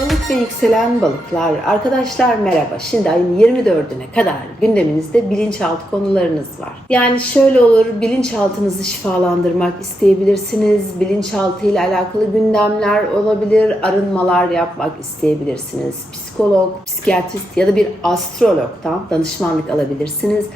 Balık ve yükselen balıklar. Arkadaşlar merhaba. Şimdi ayın 24'üne kadar gündeminizde bilinçaltı konularınız var. Yani şöyle olur, bilinçaltınızı şifalandırmak isteyebilirsiniz. Bilinçaltı ile alakalı gündemler olabilir, arınmalar yapmak isteyebilirsiniz. Psikolog, psikiyatrist ya da bir astrologdan danışmanlık alabilirsiniz.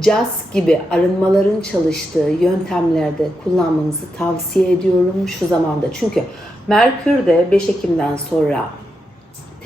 CAS gibi arınmaların çalıştığı yöntemlerde kullanmanızı tavsiye ediyorum şu zamanda. Çünkü Merkür de 5 Ekim'den sonra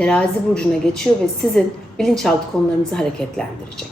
terazi burcuna geçiyor ve sizin bilinçaltı konularınızı hareketlendirecek.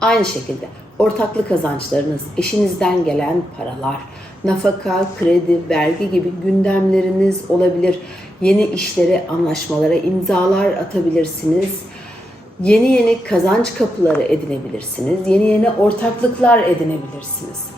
Aynı şekilde ortaklı kazançlarınız, eşinizden gelen paralar, nafaka, kredi, vergi gibi gündemleriniz olabilir. Yeni işlere, anlaşmalara imzalar atabilirsiniz. Yeni yeni kazanç kapıları edinebilirsiniz. Yeni yeni ortaklıklar edinebilirsiniz.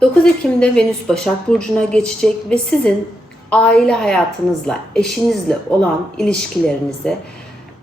9 Ekim'de Venüs Başak Burcu'na geçecek ve sizin aile hayatınızla, eşinizle olan ilişkilerinizi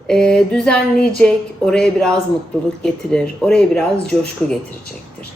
e, düzenleyecek, oraya biraz mutluluk getirir, oraya biraz coşku getirecektir.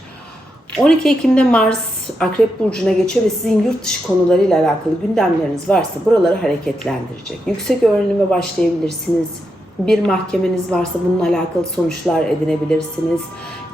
12 Ekim'de Mars Akrep Burcu'na geçiyor ve sizin yurt dışı konularıyla alakalı gündemleriniz varsa buraları hareketlendirecek. Yüksek öğrenime başlayabilirsiniz. Bir mahkemeniz varsa bununla alakalı sonuçlar edinebilirsiniz.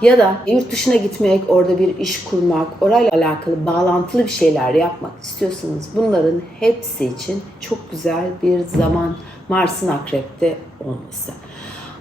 Ya da yurt dışına gitmek, orada bir iş kurmak, orayla alakalı bağlantılı bir şeyler yapmak istiyorsanız bunların hepsi için çok güzel bir zaman Mars'ın Akrep'te olması.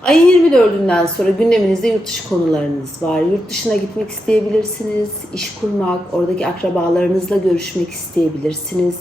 Ayın 24'ünden sonra gündeminizde yurt dışı konularınız var. Yurt dışına gitmek isteyebilirsiniz, iş kurmak, oradaki akrabalarınızla görüşmek isteyebilirsiniz.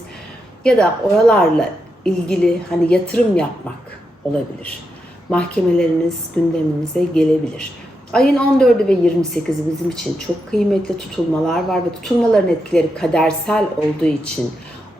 Ya da oralarla ilgili hani yatırım yapmak olabilir. Mahkemeleriniz gündeminize gelebilir. Ayın 14'ü ve 28'i bizim için çok kıymetli tutulmalar var ve tutulmaların etkileri kadersel olduğu için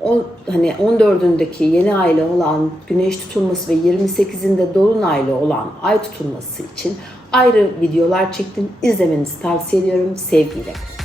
o, hani 14'ündeki yeni ayla olan güneş tutulması ve 28'inde dolunaylı olan ay tutulması için ayrı videolar çektim. İzlemenizi tavsiye ediyorum. Sevgiyle. kalın.